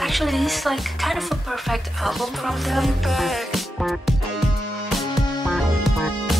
Actually, this is like kind of a perfect album from them. back.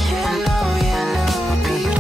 I know, yeah, I know it'd be you.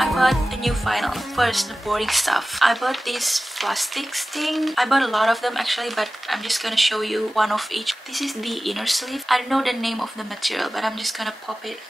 I bought a new vinyl. First, the boring stuff. I bought these plastics thing. I bought a lot of them actually, but I'm just gonna show you one of each. This is the inner sleeve. I don't know the name of the material, but I'm just gonna pop it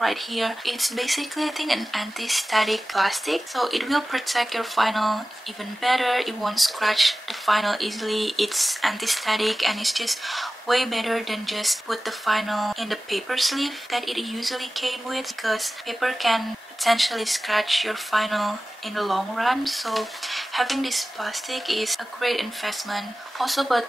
right here. It's basically, I think, an anti-static plastic. So it will protect your vinyl even better. It won't scratch the vinyl easily. It's anti-static and it's just way better than just put the vinyl in the paper sleeve that it usually came with because paper can potentially scratch your vinyl in the long run so having this plastic is a great investment also bought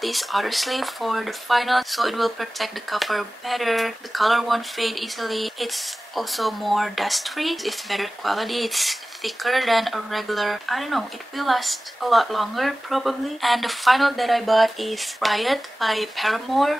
this outer sleeve for the vinyl so it will protect the cover better the color won't fade easily it's also more dust free it's better quality it's thicker than a regular i don't know it will last a lot longer probably and the vinyl that i bought is riot by paramore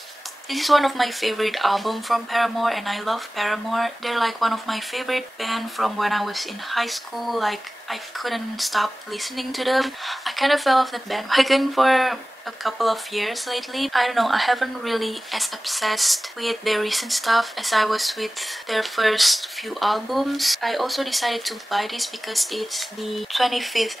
this is one of my favorite album from Paramore and I love Paramore. They're like one of my favorite band from when I was in high school. Like I couldn't stop listening to them. I kind of fell off the bandwagon for a couple of years lately. I don't know, I haven't really as obsessed with their recent stuff as I was with their first few albums. I also decided to buy this because it's the 25th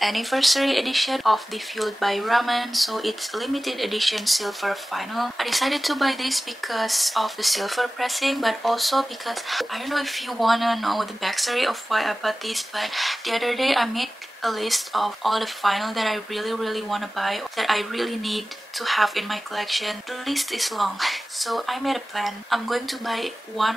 anniversary edition of the Fueled by Ramen, so it's limited edition silver vinyl. I decided to buy this because of the silver pressing, but also because I don't know if you wanna know the backstory of why I bought this, but the other day I made a list of all the vinyl that I really really want to buy that I really need to have in my collection. The list is long so I made a plan. I'm going to buy one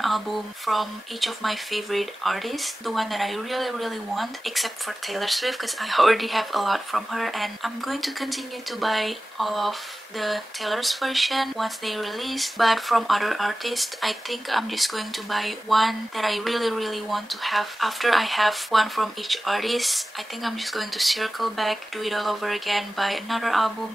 album from each of my favorite artists the one that I really really want except for Taylor Swift because I already have a lot from her and I'm going to continue to buy all of the Taylor's version once they release. But from other artists I think I'm just going to buy one that I really really want to have. After I have one from each artist I think I'm just going to circle back do it all over again buy another album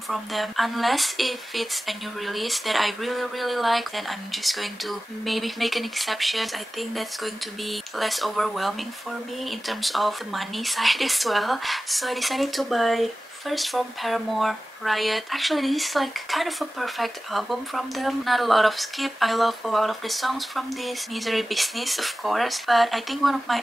from them unless if it's a new release that I really really like then I'm just going to maybe make an exception I think that's going to be less overwhelming for me in terms of the money side as well so I decided to buy First from Paramore, Riot. Actually, this is like kind of a perfect album from them. Not a lot of skip. I love a lot of the songs from this. Misery Business, of course. But I think one of my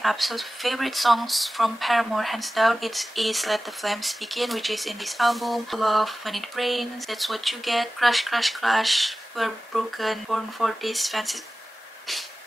absolute favorite songs from Paramore, hands down, it is Let the Flames Begin, which is in this album. Love When It Rains, That's What You Get, Crush, Crush, Crush, We're Broken, Born for This, Fences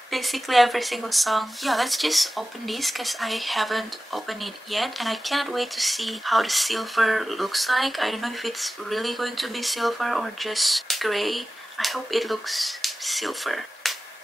basically every single song. Yeah, let's just open this because I haven't opened it yet and I can't wait to see how the silver looks like. I don't know if it's really going to be silver or just gray. I hope it looks silver.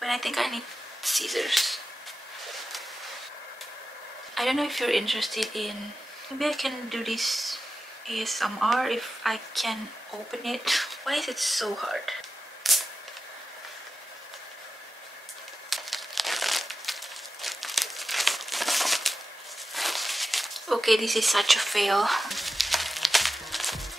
But I think I need scissors. I don't know if you're interested in... Maybe I can do this ASMR if I can open it. Why is it so hard? Okay, this is such a fail.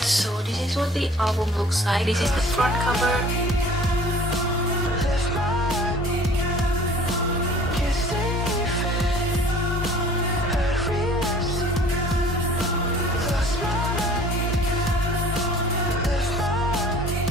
So this is what the album looks like. This is the front cover.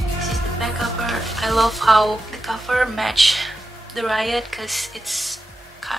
This is the back cover. I love how the cover match the riot because it's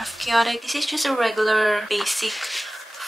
of chaotic. This is just a regular basic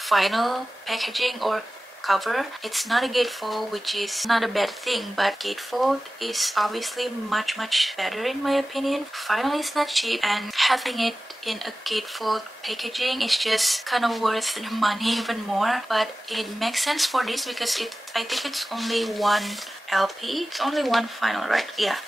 vinyl packaging or cover. It's not a gatefold which is not a bad thing but gatefold is obviously much much better in my opinion. Vinyl is not cheap and having it in a gatefold packaging is just kind of worth the money even more but it makes sense for this because it I think it's only one LP. It's only one vinyl right? Yeah.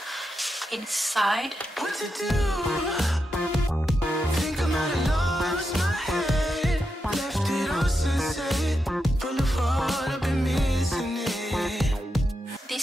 Inside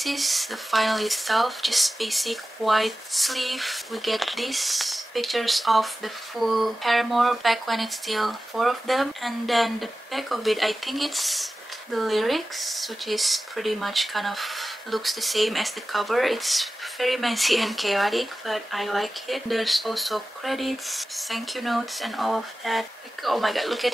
is the file itself, just basic white sleeve. We get these pictures of the full Paramore back when it's still four of them. And then the back of it, I think it's the lyrics, which is pretty much kind of looks the same as the cover. It's very messy and chaotic but I like it. There's also credits, thank you notes and all of that. Like, oh my god, look at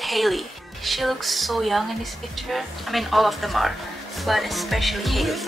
Hayley. She looks so young in this picture. I mean all of them are, but especially Hayley.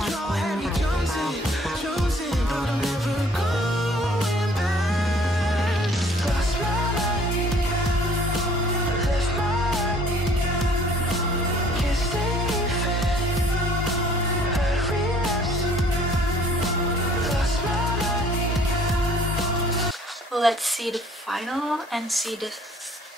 let's see the vinyl and see the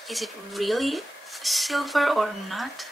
is it really silver or not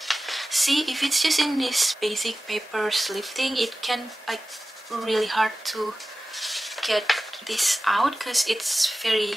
see if it's just in this basic paper sleeve thing it can like really hard to get this out because it's very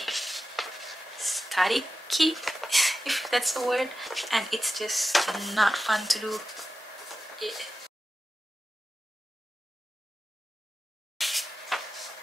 staticky if that's the word and it's just not fun to do it.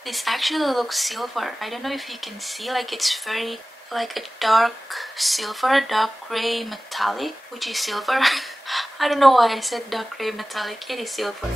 This actually looks silver. I don't know if you can see, like it's very like a dark silver, dark gray metallic, which is silver. I don't know why I said dark gray metallic, it is silver.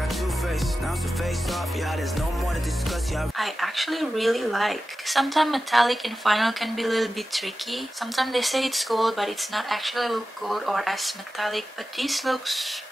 got two faces, now it's a face off, yeah, there's no more to discuss, yeah. I actually really like. Sometimes metallic in vinyl can be a little bit tricky. Sometimes they say it's gold, but it's not actually look gold or as metallic. But this looks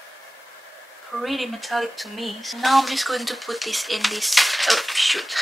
pretty metallic to me. So now I'm just going to put this in this, oh shoot,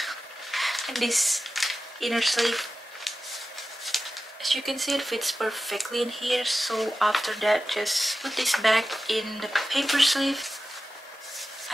in this inner sleeve. As you can see it fits perfectly in here. So after that just put this back in the paper sleeve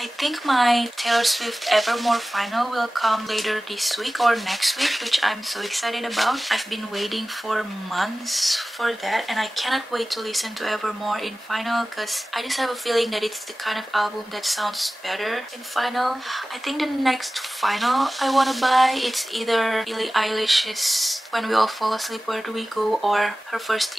I think my Taylor Swift Evermore vinyl will come later this week or next week, which I'm so excited about. I've been waiting for months for that and I cannot wait to listen to Evermore in vinyl because I just have a feeling that it's the kind of album that sounds better in vinyl. I think the next vinyl I want to buy it's either Billie Eilish's When We All Fall Asleep Where Do We Go or her first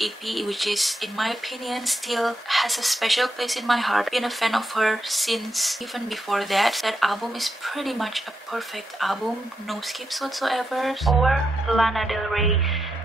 EP which is in my opinion still has a special place in my heart. Been a fan of her since even before that. That album is pretty much a perfect album, no skips whatsoever. Or Lana Del Rey's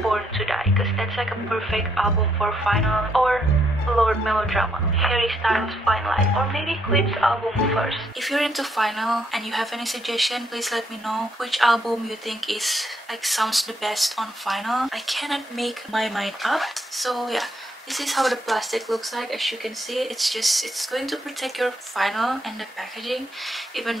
Born to Die because that's like a perfect album for vinyl or Lorde Melodrama, Harry Styles Fine Line or maybe Queen's album first. If you're into vinyl and you have any suggestion, please let me know which album you think is like sounds the best on vinyl. I cannot make my mind up. So yeah, this is how the plastic looks like as you can see. It's just it's going to protect your vinyl and the packaging even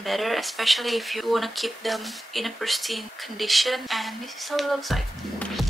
better especially if you want to keep them in a pristine condition. And this is how it looks like